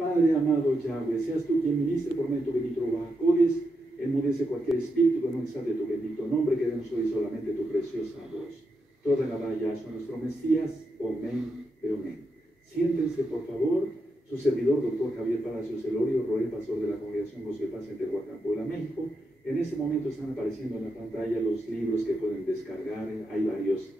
Padre amado Yahweh, seas tú quien ministre por medio de tu bendito Bajacodes, enmudece cualquier espíritu que no exalte tu bendito nombre, que demos hoy solamente tu preciosa voz. Toda la valla a nuestro Mesías, amén, amén. Siéntense, por favor. Su servidor, doctor Javier Palacios Elorio, Roel, pastor de la congregación José Paz en Tehuacán, México. En este momento están apareciendo en la pantalla los libros que pueden descargar. Hay varios,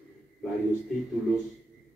varios títulos,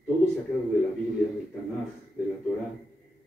todos sacados de la Biblia, del Tanaj, de la Torá,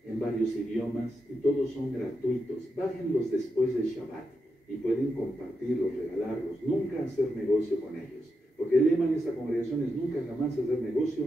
en varios idiomas, y todos son gratuitos. Bájenlos después del Shabbat y pueden compartirlos, regalarlos, nunca hacer negocio con ellos. Porque el lema en esta congregación es nunca jamás hacer negocio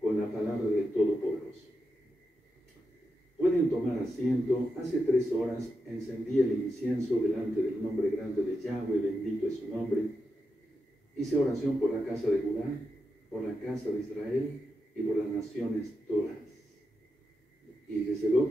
con la palabra del Todopoderoso. Pueden tomar asiento. Hace tres horas encendí el incienso delante del nombre grande de Yahweh, bendito es su nombre. Hice oración por la casa de Judá, por la casa de Israel y por las naciones todas.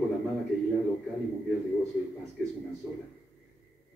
Por la amada Keilah local y mundial de gozo y paz, que es una sola.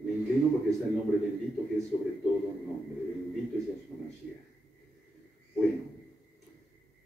Me inclino porque está el nombre bendito que es sobre todo nombre. Bendito es Yahshua Mashiach. Bueno,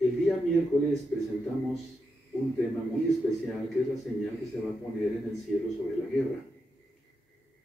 el día miércoles presentamos un tema muy especial que es la señal que se va a poner en el cielo sobre la guerra.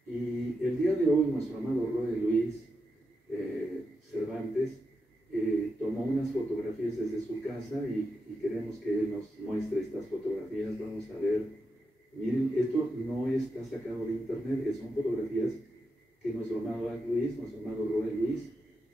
Y el día de hoy nuestro amado Roy Luis eh, Cervantes eh, tomó unas fotografías desde su casa y, queremos que él nos muestre estas fotografías. Vamos a ver, miren, esto no está sacado de internet, son fotografías que nuestro amado Luis, nuestro amado Roy Luis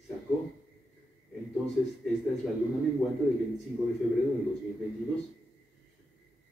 sacó. Entonces, esta es la luna menguante del 25 de febrero del 2022.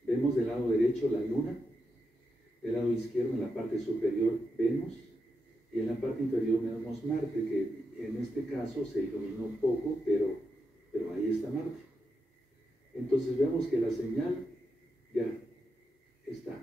Vemos del lado derecho la luna, del lado izquierdo en la parte superior Venus y en la parte inferior vemos Marte, que en este caso se iluminó poco, pero, pero ahí está Marte. Entonces vemos que la señal ya está.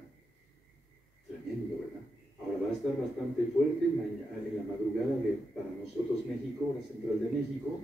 Tremendo, ¿verdad? Ahora va a estar bastante fuerte en la madrugada de, para nosotros México, la central de México.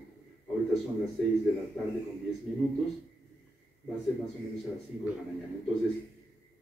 Ahorita son las 6 de la tarde con 10 minutos va a ser más o menos a las 5 de la mañana. Entonces,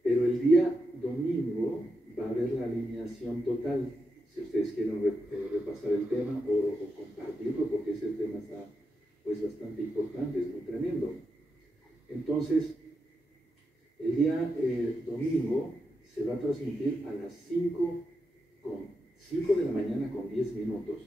pero el día domingo va a haber la alineación total. Si ustedes quieren eh, repasar el tema o, compartirlo, porque ese tema está pues bastante importante, es muy tremendo. Entonces, el día eh, domingo se va a transmitir a las 5 con 5 de la mañana con 10 minutos.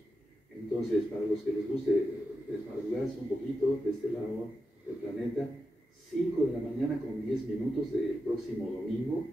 Entonces, para los que les guste desmadrugarse un poquito de este lado del planeta, 5 de la mañana con 10 minutos del próximo domingo,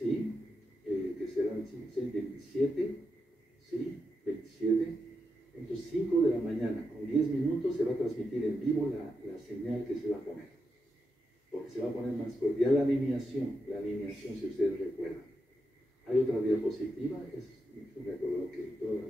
¿sí? Eh, que será el 27, ¿sí? 27. Entonces 5 de la mañana con 10 minutos se va a transmitir en vivo la, la, señal que se va a poner. Porque se va a poner más. Ya la alineación, la alineación si ustedes recuerdan. Hay otra diapositiva, es, me acuerdo que toda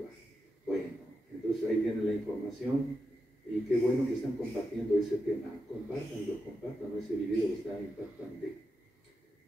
Bueno, entonces ahí viene la información y qué bueno que están compartiendo ese tema. Compártanlo, compártanlo, ese video está impactante.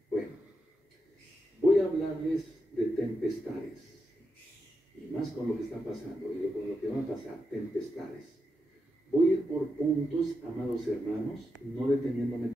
Bueno, voy a hablarles de tempestades. Y más con lo que está pasando, y con lo que va a pasar, tempestades. Voy a ir por puntos, amados hermanos, no deteniéndome